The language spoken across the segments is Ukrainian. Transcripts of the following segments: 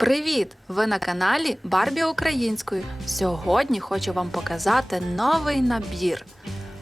Привіт! Ви на каналі Барбі Українською. Сьогодні хочу вам показати новий набір.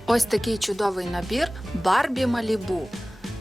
Ось такий чудовий набір Барбі Малібу.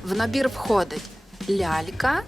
В набір входить лялька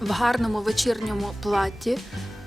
в гарному вечірньому платі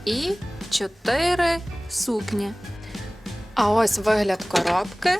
і чотири сукні. А ось вигляд коробки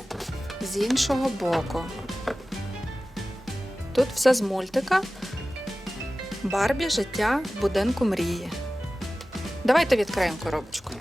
з іншого боку. Тут все з мультика. Барбі життя в будинку мрії. Давайте відкриємо коробочку.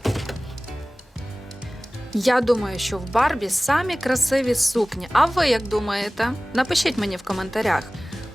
Я думаю, що в Барбі самі красиві сукні. А ви як думаєте? Напишіть мені в коментарях.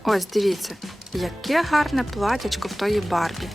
Ось дивіться, яке гарне платячко в тої Барбі.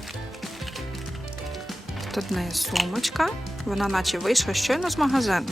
Тут в неї сумочка. Вона наче вийшла щойно з магазину.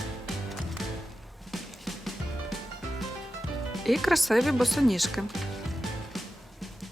І красиві босоніжки.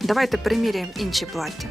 Давайте приміряємо інші плаття.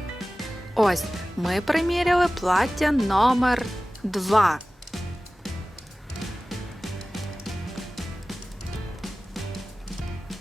Ось, ми приміряли плаття номер 2.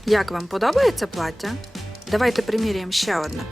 Як вам подобається плаття? Давайте приміряємо ще одне.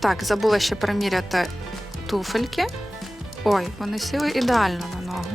Так, забула ще приміряти туфельки. Ой, вони сіли ідеально на ногу.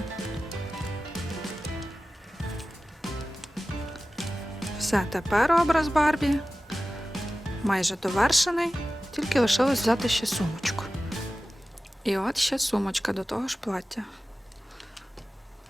Все, тепер образ Барбі майже довершений, тільки лишилось взяти ще сумочку. І от ще сумочка до того ж плаття.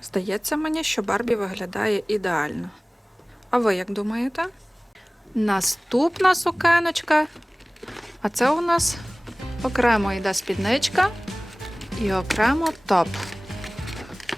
Здається мені, що Барбі виглядає ідеально. А ви як думаєте? Наступна сукеночка. А це у нас окремо йде спідничка і окремо топ.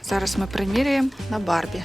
Зараз ми приміряємо на Барбі.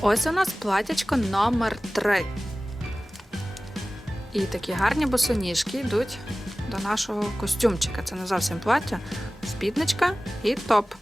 Ось у нас платячко номер 3. І такі гарні босоніжки йдуть до нашого костюмчика. Це не зовсім плаття, спідничка і топ.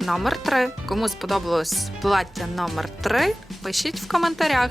Номер 3. Кому сподобалось плаття номер 3, пишіть в коментарях.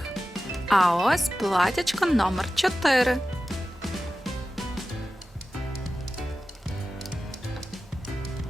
А ось платячко номер 4.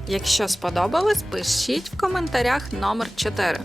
Якщо сподобалось, пишіть в коментарях номер 4.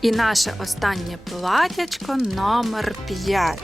І наше останнє платячко номер 5.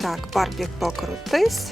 Так, Барбі покрутись.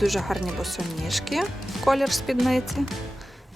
Дуже гарні босоніжки в колір спідниці.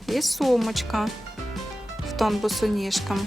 І сумочка в тон босоніжкам.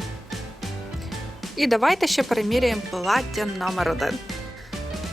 І давайте ще переміряємо плаття номер 1.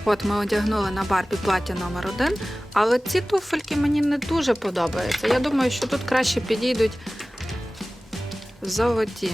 От ми одягнули на Барбі плаття номер 1, але ці туфельки мені не дуже подобаються. Я думаю, що тут краще підійдуть золоті.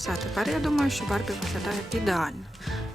Все, тепер я думаю, що Барбі виглядає ідеально.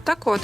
Так от,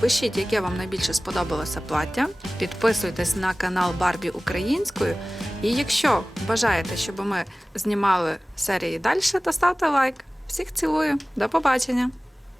пишіть, яке вам найбільше сподобалося плаття. Підписуйтесь на канал Барбі Українською. І якщо бажаєте, щоб ми знімали серії далі, то ставте лайк. Всіх цілую, до побачення!